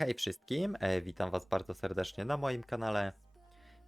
Hej wszystkim, e, witam was bardzo serdecznie na moim kanale.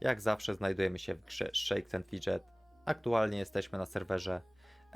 Jak zawsze znajdujemy się w grze Shakes and Fidget. Aktualnie jesteśmy na serwerze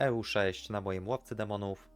EU6 na moim łowcy demonów.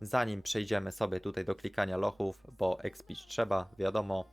Zanim przejdziemy sobie tutaj do klikania lochów, bo expić trzeba, wiadomo,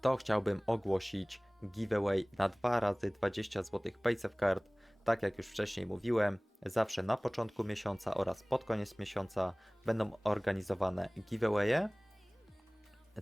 to chciałbym ogłosić giveaway na 2 razy 20 zł Paysafe Card. Tak jak już wcześniej mówiłem, zawsze na początku miesiąca oraz pod koniec miesiąca będą organizowane giveawaye.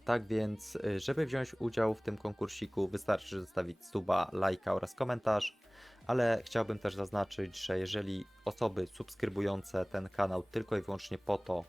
Tak więc, y, żeby wziąć udział w tym konkursiku, wystarczy zostawić suba, lajka oraz komentarz. Ale chciałbym też zaznaczyć, że jeżeli osoby subskrybujące ten kanał tylko i wyłącznie po to,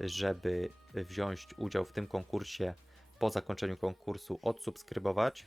żeby wziąć udział w tym konkursie, po zakończeniu konkursu odsubskrybować,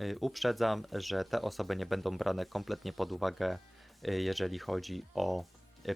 y, uprzedzam, że te osoby nie będą brane kompletnie pod uwagę, y, jeżeli chodzi o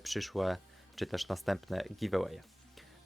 przyszłe czy też następne giveawaye.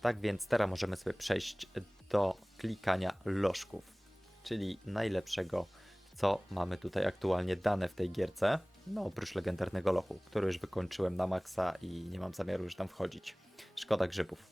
Tak więc teraz możemy sobie przejść do klikania lożków, czyli najlepszego, co mamy tutaj aktualnie dane w tej gierce. No, oprócz legendarnego lochu, który już wykończyłem na maksa i nie mam zamiaru już tam wchodzić. Szkoda grzybów.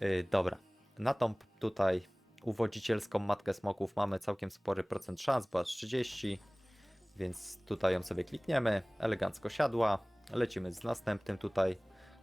Yy, dobra, na tą tutaj uwodzicielską matkę smoków mamy całkiem spory procent szans, bo aż 30, więc tutaj ją sobie klikniemy, elegancko siadła, lecimy z następnym tutaj,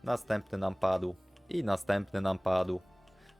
następny nam padł i następny nam padł.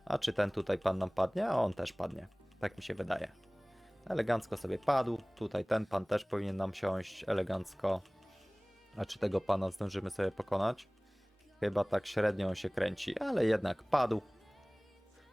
A czy ten tutaj pan nam padnie? A on też padnie. Tak mi się wydaje. Elegancko sobie padł. Tutaj ten pan też powinien nam siąść elegancko. A czy tego pana zdążymy sobie pokonać? Chyba tak średnio on się kręci, ale jednak padł.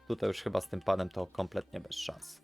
Tutaj już chyba z tym panem to kompletnie bez szans.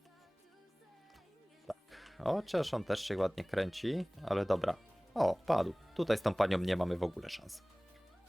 Tak. O, chociaż on też się ładnie kręci, ale dobra. O, padł. Tutaj z tą panią nie mamy w ogóle szans.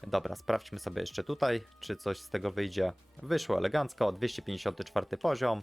Dobra, sprawdźmy sobie jeszcze tutaj, czy coś z tego wyjdzie. Wyszło elegancko, 254 poziom.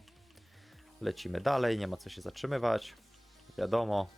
Lecimy dalej, nie ma co się zatrzymywać. Wiadomo.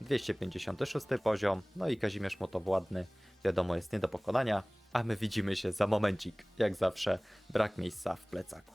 256 poziom. No i Kazimierz Motowładny, wiadomo, jest nie do pokonania. A my widzimy się za momencik. Jak zawsze, brak miejsca w plecaku.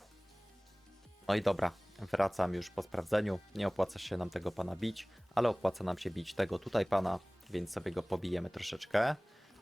No i dobra, wracam już po sprawdzeniu. Nie opłaca się nam tego pana bić, ale opłaca nam się bić tego tutaj pana, więc sobie go pobijemy troszeczkę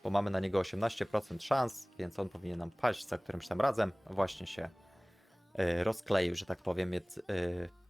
bo mamy na niego 18% szans, więc on powinien nam paść za którymś tam razem. Właśnie się y, rozkleił, że tak powiem, y,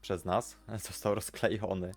przez nas. Został rozklejony.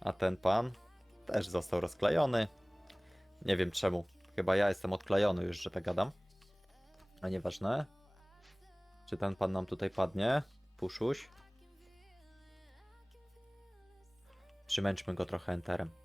A ten pan też został rozklejony. Nie wiem czemu. Chyba ja jestem odklejony już, że tak gadam. A nieważne. Czy ten pan nam tutaj padnie? Puszuś. Przymęczmy go trochę enterem.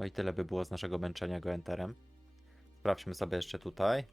No i tyle by było z naszego męczenia go enterem. Sprawdźmy sobie jeszcze tutaj.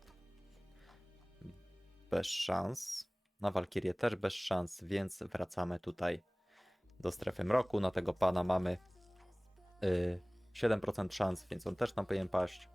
Bez szans. Na Walkirię też bez szans, więc wracamy tutaj do strefy mroku. Na tego pana mamy yy, 7% szans, więc on też nam powinien paść.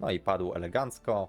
No i padł elegancko.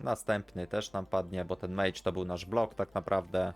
Następny też nam padnie, bo ten mage to był nasz blok tak naprawdę.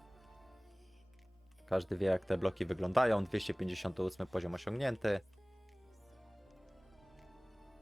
Każdy wie, jak te bloki wyglądają. 258 poziom osiągnięty.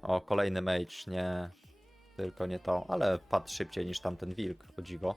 O, kolejny mage, nie. Tylko nie to, ale padł szybciej niż tamten wilk, o dziwo.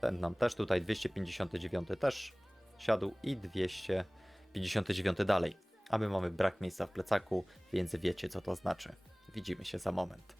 Ten nam też tutaj 259 też siadł i 259 dalej. A my mamy brak miejsca w plecaku, więc wiecie co to znaczy. Widzimy się za moment.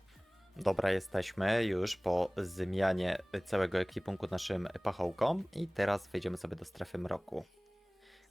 Dobra, jesteśmy już po zmianie całego ekwipunku naszym pachołkom i teraz wejdziemy sobie do strefy mroku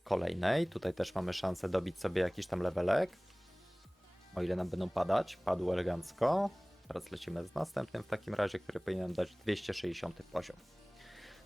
kolejnej. Tutaj też mamy szansę dobić sobie jakiś tam levelek. O ile nam będą padać. Padł elegancko. Teraz lecimy z następnym w takim razie, który powinien dać 260 poziom.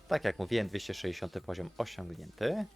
Tak jak mówiłem, 260 poziom osiągnięty.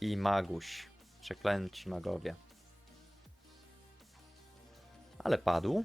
I maguś. Przeklęci magowie. Ale padł.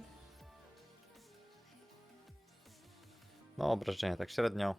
No, obrażenia tak średnio.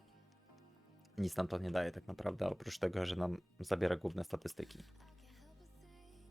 Nic nam to nie daje tak naprawdę, oprócz tego, że nam zabiera główne statystyki.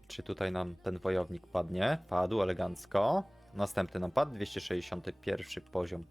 Czy tutaj nam ten wojownik padnie? Padł elegancko. Następny nam padł, 261 poziom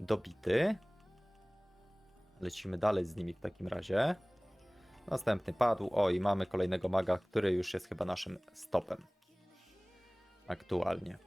dobity. Lecimy dalej z nimi w takim razie. Następny padł. O, i mamy kolejnego maga, który już jest chyba naszym stopem. Aktualnie.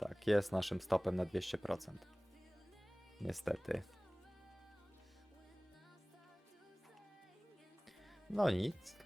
Tak, jest naszym stopem na 200%. Niestety. No nic.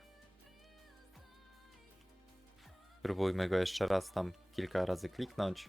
Spróbujmy go jeszcze raz tam kilka razy kliknąć.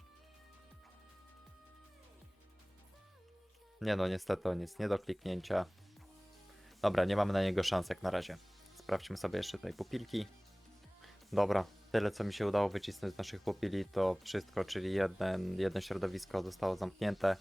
Nie no, niestety on jest nie do kliknięcia. Dobra, nie mamy na niego szans jak na razie. Sprawdźmy sobie jeszcze tutaj pupilki. Dobra, tyle co mi się udało wycisnąć z naszych pupili to wszystko, czyli jeden, jedno środowisko zostało zamknięte,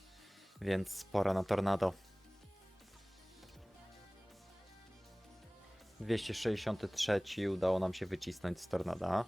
więc pora na tornado. 263 udało nam się wycisnąć z tornada.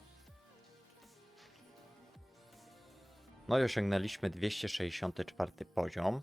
No i osiągnęliśmy 264 poziom.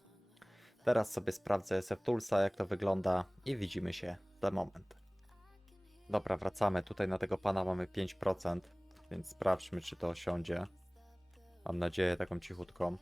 Teraz sobie sprawdzę SF Toolsa, jak to wygląda i widzimy się za moment. Dobra, wracamy. Tutaj na tego pana mamy 5%, więc sprawdźmy, czy to osiądzie. Mam nadzieję taką cichutką.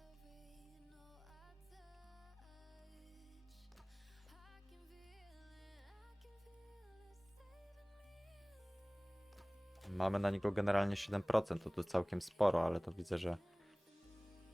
Mamy na niego generalnie 7%, to tu całkiem sporo, ale to widzę, że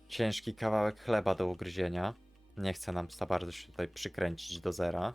ciężki kawałek chleba do ugryzienia. Nie chcę nam za bardzo się tutaj przykręcić do zera.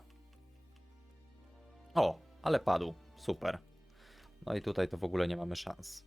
O, ale padł. Super. No i tutaj to w ogóle nie mamy szans.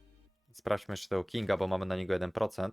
Sprawdźmy jeszcze tego Kinga, bo mamy na niego 1%.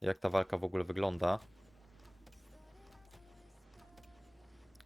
Jak ta walka w ogóle wygląda.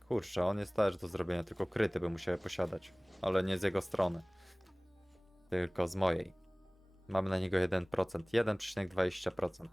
Kurczę, on jest też do zrobienia, tylko kryty by musiały posiadać. Ale nie z jego strony. Tylko z mojej. Mamy na niego 1%. 1,20%.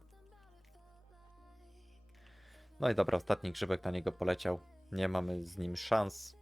No i dobra, ostatni grzybek na niego poleciał. Nie mamy z nim szans.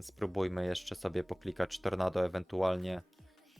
Spróbujmy jeszcze sobie poklikać tornado, ewentualnie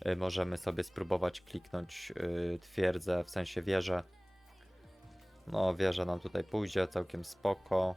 y, możemy sobie spróbować kliknąć y, twierdzę, w sensie wieżę. No, wieża nam tutaj pójdzie, całkiem spoko.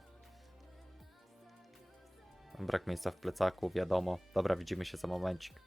Brak miejsca w plecaku, wiadomo. Dobra, widzimy się za momencik.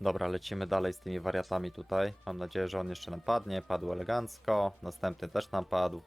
Dobra, lecimy dalej z tymi wariatami tutaj. Mam nadzieję, że on jeszcze nam padnie. Padł elegancko. Następny też nam padł.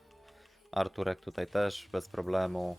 Arturek tutaj też bez problemu.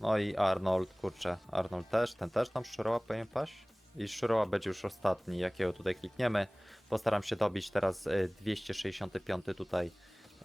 No i Arnold, kurczę, Arnold też, ten też nam szczuroła powinien paść. I szczuroła będzie już ostatni, jakiego tutaj klikniemy. Postaram się dobić teraz y, 265 tutaj y,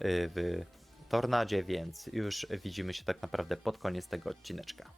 w Tornadzie, więc już widzimy się tak naprawdę pod koniec tego odcineczka.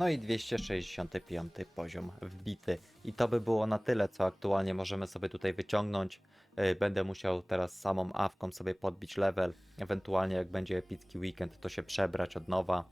No i 265 poziom wbity. I to by było na tyle, co aktualnie możemy sobie tutaj wyciągnąć. Yy, Będę musiał teraz samą awką sobie podbić level. Ewentualnie jak będzie epicki weekend, to się przebrać od nowa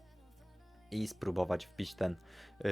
i spróbować wbić ten yy,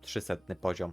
300 poziom.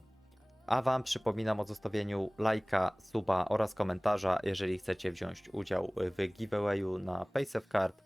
A Wam przypominam o zostawieniu lajka, suba oraz komentarza, jeżeli chcecie wziąć udział w giveawayu na Paysafe Card.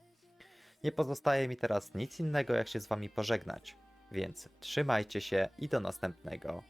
Nie pozostaje mi teraz nic innego, jak się z Wami pożegnać. Więc trzymajcie się i do następnego.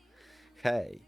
Hej!